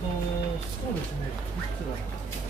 と、そうですね。いくつだろう